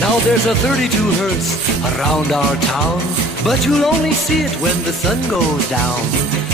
Now there's a 32 hertz around our town, but you'll only see it when the sun goes down.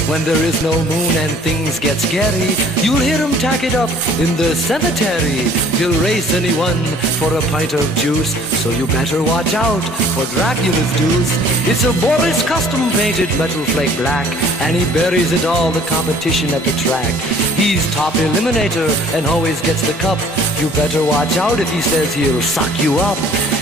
When there is no moon and things get scary, you'll hear him tach it up in the cemetery. He'll race anyone for a pint of juice, so you better watch out for Dracula's deuce. It's a Barris custom painted metal flake black, and he buries it all the competition at the track. He's top eliminator and always gets the cup. You better watch out if he says he'll suck you up.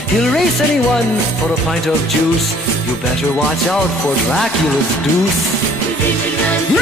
He'll race anyone for a pint of juice. You better watch out for Dracula's deuce. Yeah!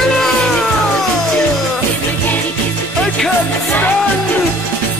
I can't stand it.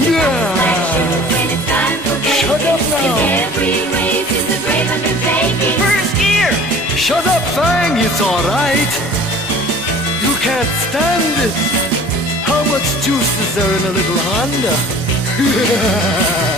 Yeah. Shut up now. First gear! Shut up, Fang. It's all right. You can't stand it. How much juice is there in a little Honda?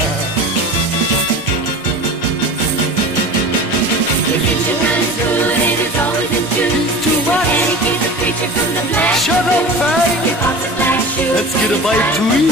Shut up, Fang. Let's get a bite to eat.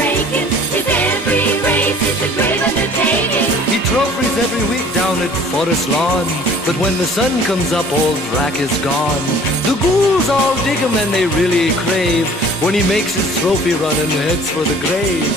He trophies every week down at Forest Lawn. But when the sun comes up, old Drac is gone. The ghouls all dig him and they really crave when he makes his trophy run and heads for the grave.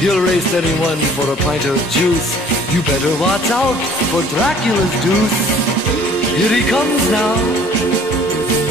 He'll race anyone for a pint of juice. You better watch out for Dracula's deuce. Here he comes now.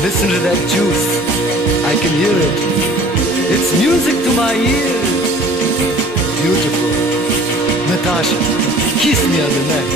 Listen to that juice. I can hear it. It's music to my ears. Beautiful. Natasha, kiss me on the neck.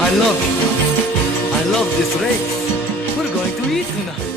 I love you. I love this race. We're going to eat tonight.